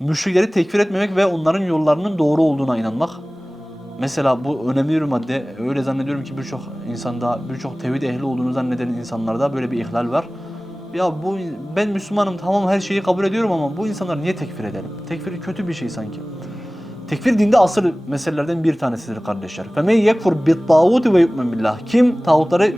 müşrikleri tekfir etmemek ve onların yollarının doğru olduğuna inanmak. Mesela bu önemli bir madde. Öyle zannediyorum ki birçok insanda, birçok tevhid ehli olduğunu zanneden insanlarda böyle bir ihlal var. Ya bu ben Müslümanım tamam her şeyi kabul ediyorum ama bu insanları niye tekfir edelim? Tekfir kötü bir şey sanki. Tekfir dinde asıl meselelerden bir tanesidir kardeşler. Femen yekfur bit tağut ve yu'min billah. Kim tağutları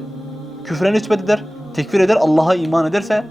küfre nispet eder, tekfir eder, Allah'a iman ederse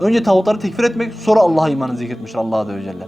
önce tağutları tekfir etmek sonra Allah'a imanı zikretmiştir Allah Azze ve Celle.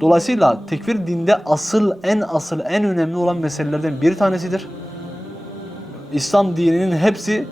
Dolayısıyla tekfir dinde asıl en asıl en önemli olan meselelerden bir tanesidir. İslam dininin hepsi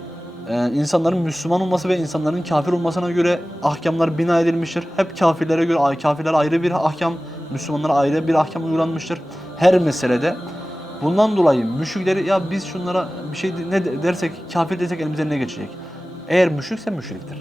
e, insanların Müslüman olması ve insanların kafir olmasına göre ahkamlar bina edilmiştir. Hep kafirlere göre kafirlere ayrı bir ahkam, Müslümanlara ayrı bir ahkam uygulanmıştır. Her meselede. Bundan dolayı müşrikleri ya biz şunlara bir şey ne de- dersek kafir desek elimize ne geçecek? Eğer müşrikse müşriktir.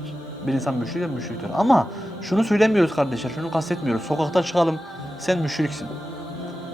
Bir insan müşrikse müşriktir. Ama şunu söylemiyoruz kardeşler, şunu kastetmiyoruz. Sokakta çıkalım, sen müşriksin.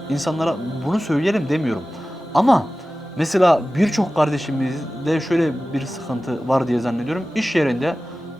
İnsanlara bunu söyleyelim demiyorum. Ama mesela birçok kardeşimizde şöyle bir sıkıntı var diye zannediyorum. İş yerinde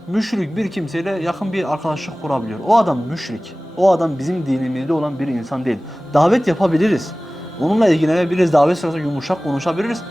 müşrik bir kimseyle yakın bir arkadaşlık kurabiliyor. O adam müşrik. O adam bizim dinimizde olan bir insan değil. Davet yapabiliriz. Onunla ilgilenebiliriz. Davet sırasında yumuşak konuşabiliriz.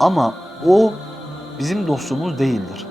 Ama o bizim dostumuz değildir.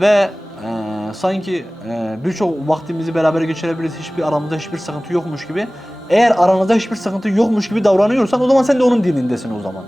Ve e, sanki e, birçok vaktimizi beraber geçirebiliriz. Hiçbir aramızda hiçbir sıkıntı yokmuş gibi. Eğer aranızda hiçbir sıkıntı yokmuş gibi davranıyorsan o zaman sen de onun dinindesin o zaman.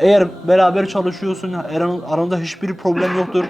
Eğer beraber çalışıyorsun, aran- aranızda hiçbir problem yoktur.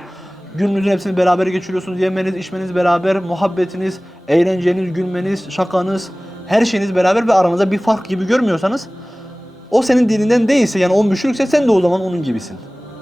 Gününüzün hepsini beraber geçiriyorsunuz. Yemeniz, içmeniz beraber, muhabbetiniz, eğlenceniz, gülmeniz, şakanız, her şeyiniz beraber ve aranızda bir fark gibi görmüyorsanız o senin dininden değilse yani o müşrikse sen de o zaman onun gibisin.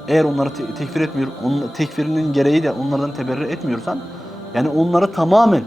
Eğer onları te- tekfir etmiyor, onun tekfirinin gereği de onlardan teberri etmiyorsan yani onları tamamen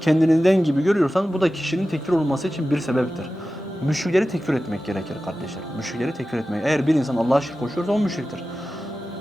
kendininden gibi görüyorsan bu da kişinin tekfir olması için bir sebeptir. Müşrikleri tekfir etmek gerekir kardeşler. Müşrikleri tekfir etmek. Eğer bir insan Allah'a şirk koşuyorsa o müşriktir.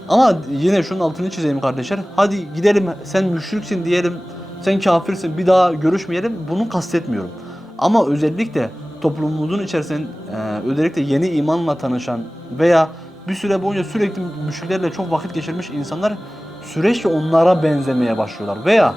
Ama yine şunun altını çizeyim kardeşler. Hadi gidelim sen müşriksin diyelim. Sen kafirsin bir daha görüşmeyelim. Bunu kastetmiyorum. Ama özellikle toplumumuzun içerisinde özellikle yeni imanla tanışan veya bir süre boyunca sürekli müşriklerle çok vakit geçirmiş insanlar süreçte onlara benzemeye başlıyorlar. Veya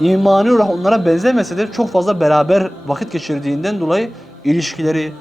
imani olarak onlara benzemese de çok fazla beraber vakit geçirdiğinden dolayı ilişkileri,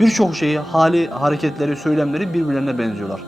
birçok şeyi, hali, hareketleri, söylemleri birbirlerine benziyorlar.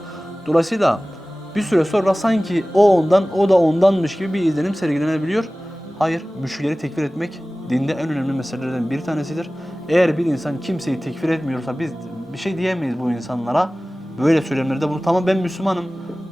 Dolayısıyla bir süre sonra sanki o ondan, o da ondanmış gibi bir izlenim sergilenebiliyor. Hayır, müşrikleri tekfir etmek dinde en önemli meselelerden bir tanesidir. Eğer bir insan kimseyi tekfir etmiyorsa biz bir şey diyemeyiz bu insanlara. Böyle söylemlerde bunu tamam ben Müslümanım.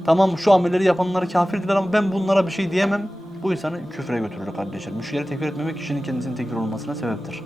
Tamam şu amelleri yapanlar kafirdiler ama ben bunlara bir şey diyemem. Bu insanı küfre götürür kardeşler. Müşrikleri tekfir etmemek kişinin kendisinin tekfir olmasına sebeptir.